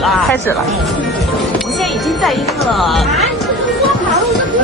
了，开始了。我们现在已经在一个。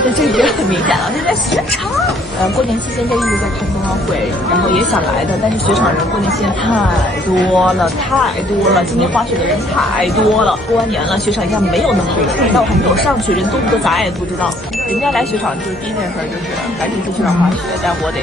在这已经很敏感了，现在雪场。呃，过年期间就一直在看冬奥会，然后也想来的，但是雪场人过年期间太多了，太多了。今年滑雪的人太多了，过完年了，雪场应该没有那么多人，但我还没有上去，人多不多咱也不知道。人家来雪场就是第一件事就是赶紧去雪场滑雪，但我得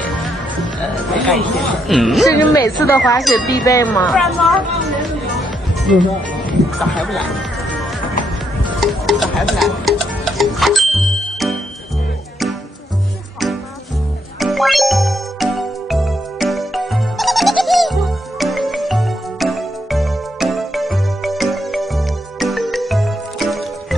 呃再干一件事。嗯，是你每次的滑雪必备吗？不然呢？有吗？咋还不来？咋还不来？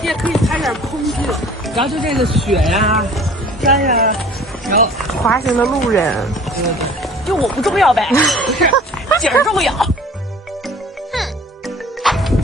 你也可以拍点空气，然后就这个雪呀、山呀，然后滑行的路人，就我不重要呗，景儿重要。哼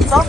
走，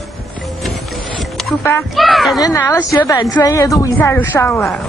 出发。感觉拿了雪板，专业度一下就上来了。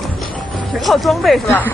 全靠装备是吧？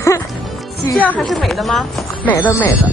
这样还是美的吗？美的美的，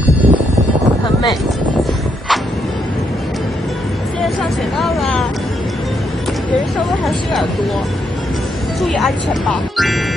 很美。现在上雪道了，人稍微还是有点多，注意安全吧，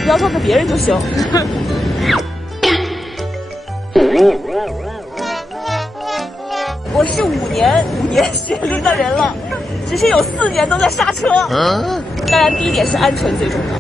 不要撞着别人就行。我是五年五年学龄的人了，只是有四年都在刹车。当然，第一点是安全最重要。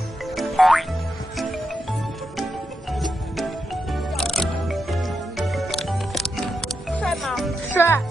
帅吗？帅。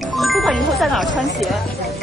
你不管以后在哪儿穿鞋，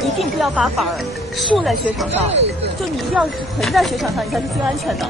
一定不要把板儿竖在雪场上，就你一定要横在雪场上，你才是最安全的。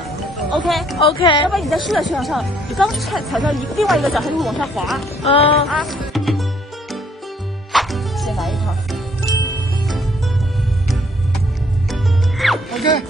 OK OK，要不然你在竖在雪场上，你刚踩踩到一个另外一个脚，它就会往下滑。嗯啊，先来一趟。OK。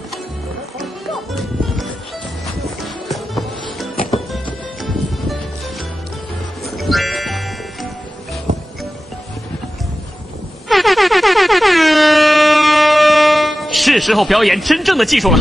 是时候表演真正的技术了。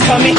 Sounds coming.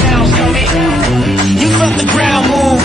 You felt the ground move.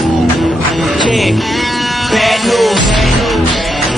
Yeah. Bad news.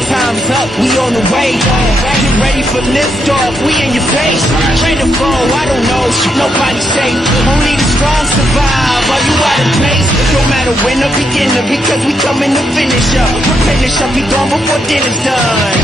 Time's up, we on the way. Get ready for liftoff, we in your face. Train to fall, I don't know, nobody safe. Only the strong survive, are you out of place. No matter when or beginner, because we coming to finish up. We're finish up, be gone before dinner's done.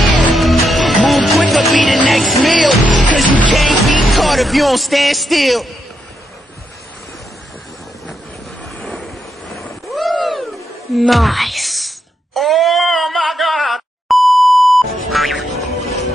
Move quicker, be the next meal. Cause you can't be caught if you don't stand still.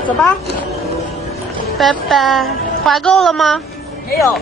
走吧。拜拜。滑够了吗？没有，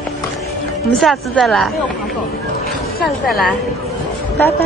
我们下次再来没。有滑够，下次再来。拜拜。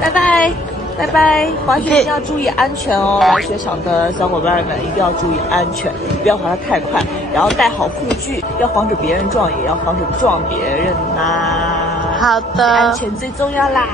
拜拜，拜拜。滑雪一定要注意安全哦，来雪场的小伙伴们一定要注意安全，不要滑得太快，然后带好护具，要防止别人撞，也要防止撞别人呐、好的安全最重要啦。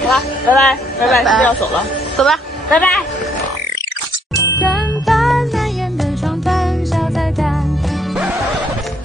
好了，拜拜，拜拜，拜拜是不是要走了？走吧。拜拜。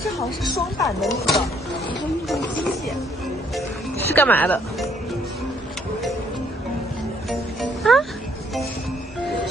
这好像是双板的那个一个运动机械，是干嘛的？啊？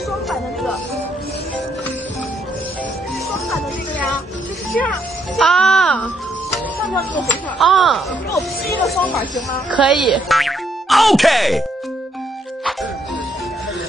双板的那个，双板的那个呀，就是这样，啊像不像这么回事儿？啊，你给我 P 一个双板行吗？可以。OK，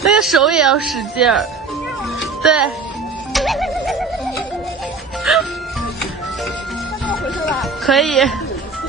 那个手也要使劲儿。对，像这么回事吧？可以。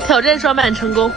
挑战双板成功。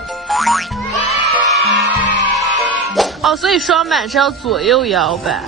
哦，所以双板是要左右摇摆。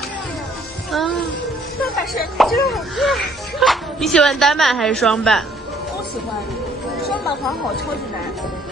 嗯，单板是这样这样，你喜欢单板还是双板？都喜欢。双板滑好超级难，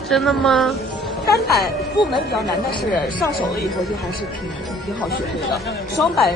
真的吗？单板入门比较难，但是上手了以后就还是挺挺好学会的。双板，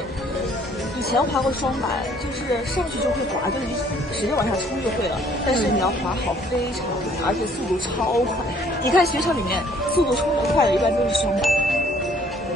以前滑过双板，就是上去就会滑，就你使劲往下冲就会了。但是你要滑好非常难，而且速度超快。你看雪场里面速度冲得快的，一般都是双板。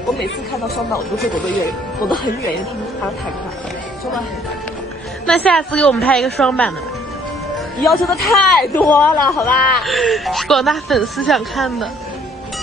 我每次看到双板，我都会躲得远，躲得很远，因为他们滑得太快。双板很快。那下次给我们拍一个双板的吧。要求的太多了，好吧？是广大粉丝想看的。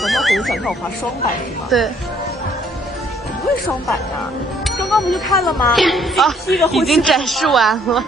他很想看我滑双板是吗？对，不会双板啊，刚刚不就看了吗？啊，已经展示完了。